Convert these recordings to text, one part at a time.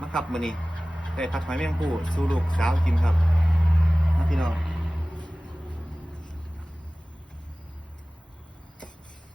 มาครับมือนี้ได้ทัดหอยแมงปูสู่ลูกสาวกินครับมาพี่น้อง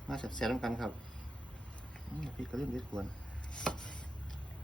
มาแซ่บๆน้ำกันครับพริกกระเรื่องเด็ดควร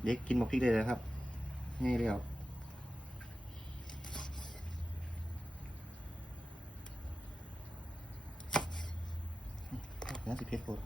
เด็กกินหมกพริกได้เลยครับ ง่ายแล้วน่าสิเผ็ดโคตร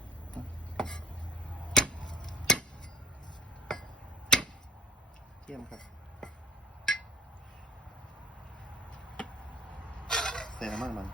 ทียมครับใส่น้ำมันมัน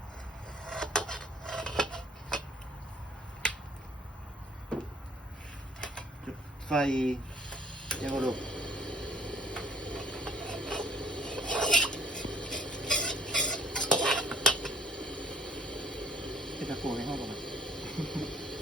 จุดไฟยังกระดูกเป็นตะโกนในห้องก่อนนะลู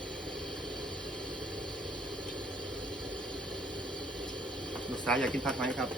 ษาอยากกินผัดไหมครับ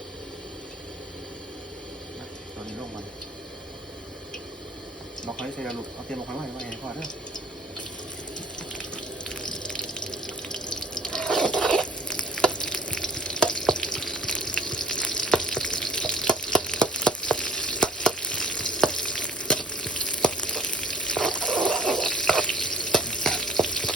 ตอนนี้ลงมันบอกให้ใส่กระลูกเอาเตรียมบอกให้ไว้ไว้ให้พ่อนเด้อ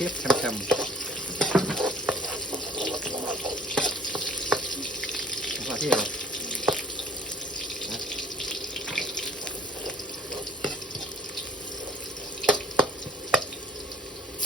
เทียบแคมๆผมว่าเที่ยวนะ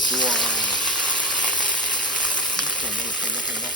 ตัวเห็นไหมเห็นไหมเห็นไหม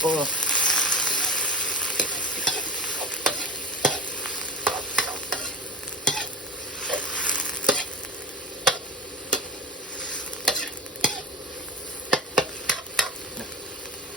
โอ้ เ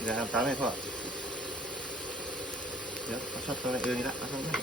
ดี๋ยวทำตามให้พ่อ เดี๋ยวเอาชอบตัวอะไรเออนี่ละเอาชอบนี้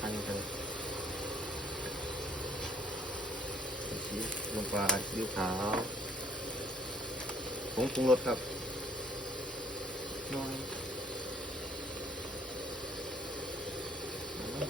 ทานกันลงปลาดิวขาวผงปรุงรสครับน้อย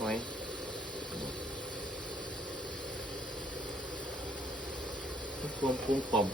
น้อย รวมปรุงกล่อม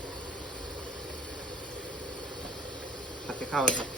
ผัดไปเข้าครับ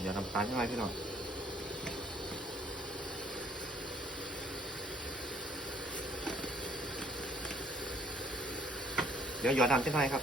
เดี๋ยวทำตาลยังไงพี่หน้องเดี๋ยวหยอดน้ำเส้นไทยครับ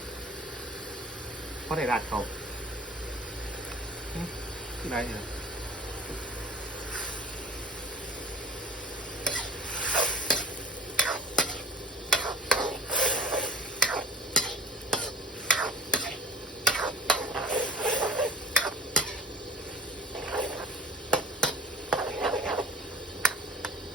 เพราะได้ราดเขา ที่ไหนเนี่ย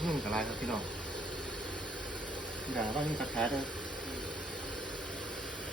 อืมกระไร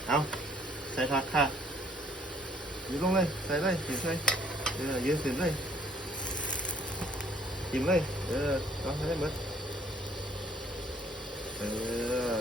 เอาใส่ผักค่ะยืนลงเลย ใส่เลยยืนเลยเออยืนสินเลยจิ้มเลย เออเอาให้ได้หมดเออ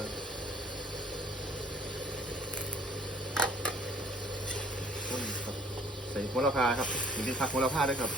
ใส่โหระพาครับถึงเป็นผักโหระพาด้วยครับ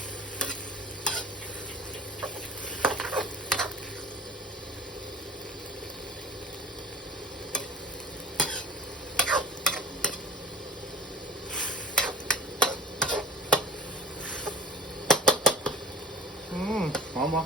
หอมวะ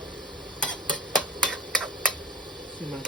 ขึ้นมา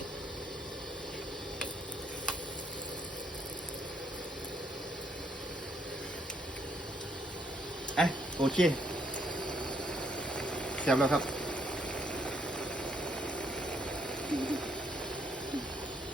เอ๊ะโอเคเสียบแล้วครับ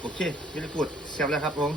โอเคไม่ได้พูดเสียบแล้วครับผม